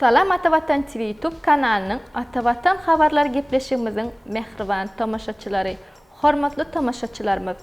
Salam Atavatan TV YouTube kanalının Atavatan habarlar gepleşimizin mehriban tamaşaçıları, hormatly tamaşaçılarımız.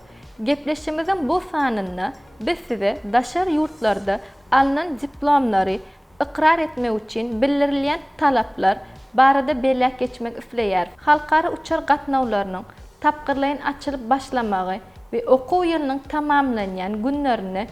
Gepleşimizin bu sanını biz size daşar yurtlarda alınan diplomları iqrar etmek için bildirilen talaplar barada belak geçmek üfleyer. Halkara uçar gatnawlarynyň tapgyrlaryň açılıp başlamagy ve okuw ýylynyň tamamlanýan günlerini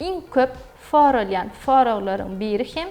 iň köp foralyan foraglaryň biri hem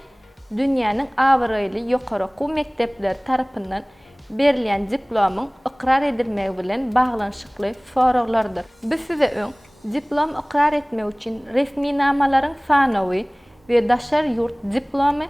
dünýäniň awraýly ýokary okuw mektepleri tarapyndan berilen diplomyň iqrar edilmegi bilen baglanyşykly foraglardyr. Biz size öň diplom iqrar etmek üçin resmi namalaryň sanawy we daşar ýurt diplomy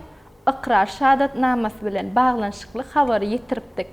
iqrar şahatnamasy bilen baglanyşykly habary ýetiripdik.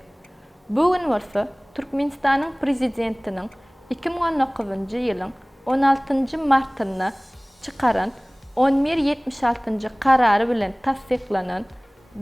Bugün bolsa Türkmenistanyň prezidentiniň 2019-njy ýylyň 16-njy martyna 1176-njy karary bilen tasdiklanan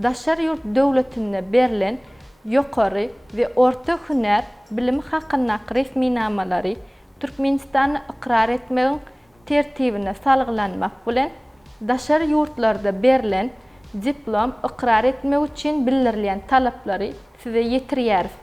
daşar ýurt döwletine berilen ýokary we orta hüner bilimi hakyna resmi namalary Türkmenistany iqrar etmegiň tertibine salgılanmak bilen daşar ýurtlarda berilen diplom iqrar etmek üçin bildirilen talaplary size ýetirýäris.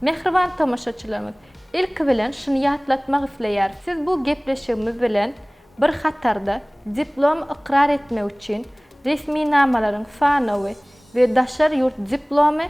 Mehriban tamaşaçylarymyz, ilk bilen şunu ýatlatmak isleýär. Siz bu gepleşigimiz bilen bir hatarda diplom iqrar etmek üçin resmi namalaryň sanawy we daşar ýurt diplomy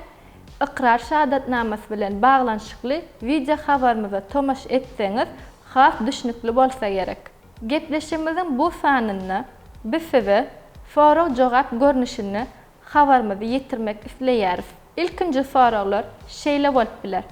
iqrar şahatnamasy bilen baglanyşykly video habarymyza tomaş etseňiz has düşnükli bolsa gerek. Gepleşigimizin bu sanyny biz size forag jogap görnüşini habarymyzy ýetirmek isleýäris. Ilkinji foraglar şeýle bolup biler.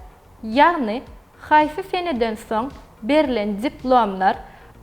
Ýagny haýsy seneden soň berilen diplomlar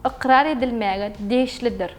iqrar edilmäge değişlidir.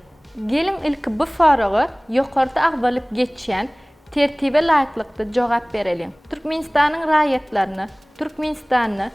Gelin ilk bu soragy ýokarda agdalyp geçýän tertibe laýyklykda jogap berelim. Türkmenistanyň raýatlaryny, Türkmenistanyny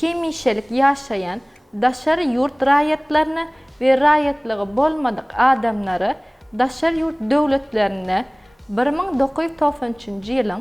hemişelik ýaşaýan daşar ýurt raýatlaryny we raýatlygy bolmadyk adamlary daşar ýurt döwletlerine 1990-njy ýylyň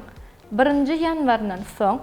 1-nji ýanwaryndan soň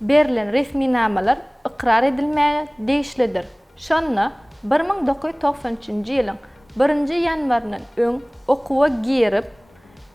berilen resmi namalar iqrar edilmäge değişlidir. Şonda 1990-njy ýylyň 1-nji ýanwaryndan öň okuwa girip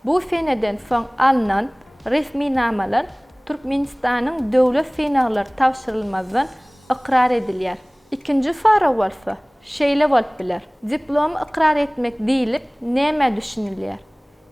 bu seneden soň alınan resmi namalar Türkmenistanyň döwlet fenaglary tapşyrylmazdan iqrar edilýär. Ikinji fara bolsa, şeýle bolup biler. Diplom iqrar etmek diýilip näme düşünilýär?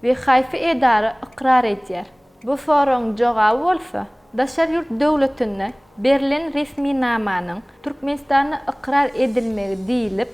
We haýsy edara iqrar edýär? Bu soraň jogaby bolsa, daşar ýurt döwletine Берлин ресми наманың түркменстаны ықрар еділмегі дейіліп,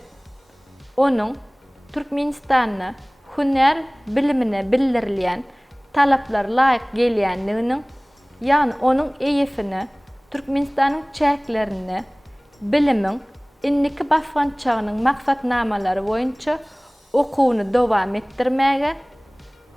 оның түркменстаны хүнәр біліміне білдірілен талаплар лайық келенінің, яғни оның ейіфіні, түркменстаның чәкілеріні, білімің, иннікі басқанчағының мақсат намалары ойыншы оқуыны довам еттірмәгі,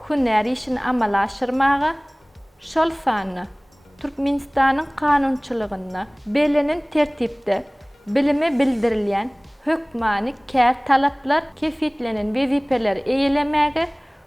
хүнәр ешін амала ашырмағы. Sany Türkmenistanyň kanunçylygyna belenen tertipde bilimi bildirilýän hökmany kär talaplar kefitlenen wezipeler eýilemäge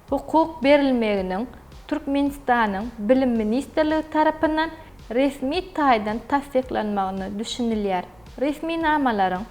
hukuk berilmeginiň Türkmenistanyň bilim ministrligi tarapyndan resmi taýdan tasdiklanmagyny düşünilýär. Resmi namalaryň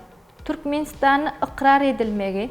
Türkmenistanyň iqrar edilmegi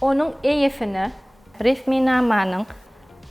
onun eýefine resmi namanyň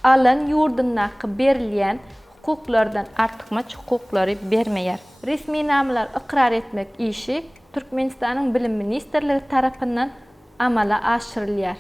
alan ýurduna berilýän hukuklardan artykmaç hukuklary bermeýär. Resmi namalar iqrar etmek işi Türkmenistanyň bilim ministrligi tarapyndan amala aşyrylýar.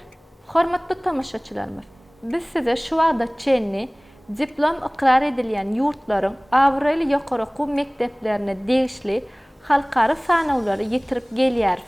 Hormatly tamaşaçylarymyz, biz size şu wagtda çenni diplom iqrar edilýän ýurtlaryň awraly ýokary okuw mekteplerine degişli halkara fanawlary ýetirip gelýär.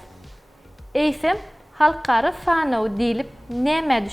Eýsem halkara fanaw diýilip näme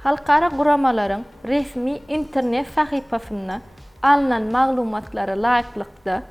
düşünilýär? Halkara guramalaryň resmi internet sahypasynda alınan maglumatlary laýyklykda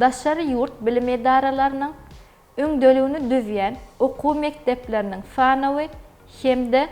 daşary ýurt bilim edaralarynyň öňdölügini düzýän okuw mekdepleriniň fanawy hemde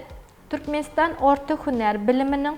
Türkmenistan orta hüner biliminiň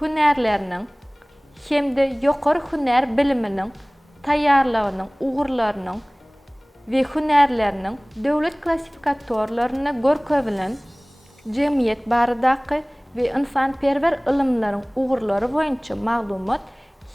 hünerleriniň hemde ýokary hüner biliminiň taýýarlagynyň ugurlarynyň we hünerleriniň döwlet klassifikatorlaryna görkebilen jamiyat baridagi va insonparvar ilmlarning o'g'rilari bo'yicha ma'lumot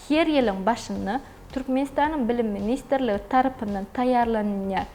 her yilning boshini turkmaniston bilim ministrligi tarafidan tayyorlangan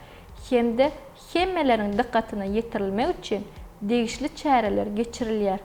hamda hammalaring diqqatini yetirilmak uchun tegishli choralar geçirilir.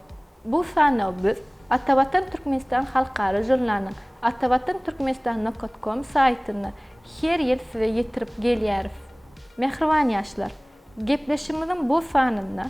Bu sani biz Atavatan Turkmenistan xalqaro jurnalining atavatanturkmenistan.com saytini her yil sizga yetirib kelyapmiz. Mehribon yoshlar, gaplashimizning bu sonini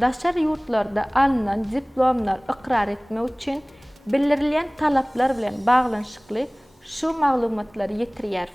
daşar ýurtlarda alynan diplomlar ikrar etmek üçin bildirilýän talaplar bilen baglanyşykly şu maglumatlary ýetirýär.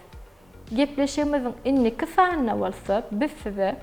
Gepleşimiziň inniki sanyna bolsa, biz size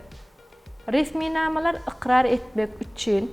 resmi namalar ikrar etmek üçin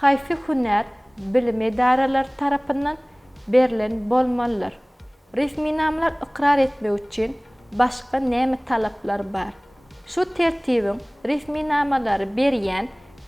haýsy huner bilim edaralar tarapyndan berilen bolmalylar. Resmi namalar ikrar etmek üçin başga näme talaplar bar? Şu tertibiň resmi namalary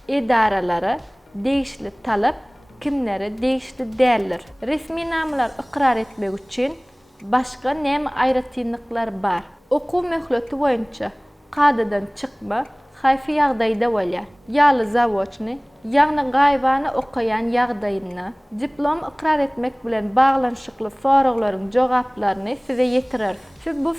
berýän edaralara degişli talap kimlere degişli däldir. Resmi namalar ikrar etmek üçin başga näme aýratynlyklar bar? Okuw möhleti boýunça qadadan çykma hayfi yağdayda welýär. Ýaly zawoçny, ýagny gaýbany okayan ýagdaýyny, diplom ikrar etmek bilen baglanşykly soraglaryň jogaplaryny size ýetirer. Siz bu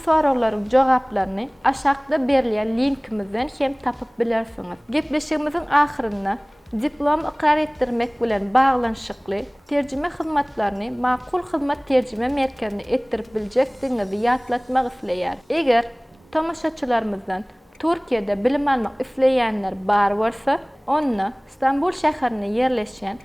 soraglaryň jogaplaryny aşakda berilýän linkimizden hem tapyp bilersiňiz. Gepleşigimiziň ahyrynda diplom ikrar ettirmek bilen baglanşykly terjime hyzmatlaryny makul hyzmat terjime merkezine ettirip biljek diňizi ýatlatmak isleýär. Eger tomaşaçylarymyzdan turkiyada bilim olmoq iflayanlar bari bo'lsa o'nni istanbul shahrini yerlashgan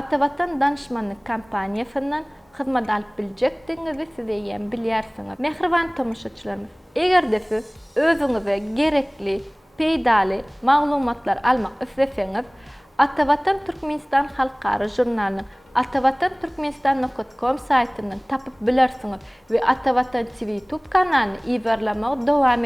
atavatan danishmanlik kompaniyasidan xizmat olib biljakdingiz siz ham bilyarsiniz mehribon Егер agarda siz o'zingizga kerakli paydali ma'lumotlar olmoq istasangiz atavatan turkmaniston xalqaro jurnalining atavatan turkmenistan.com saytidan topib bilarsiniz va atavatan tv youtube kanalini ivarlamoq davom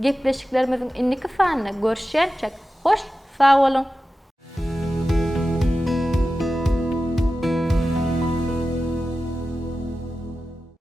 Gepleşiklerimiziň indiki sanyna görüşýänçek hoş, sag bolun.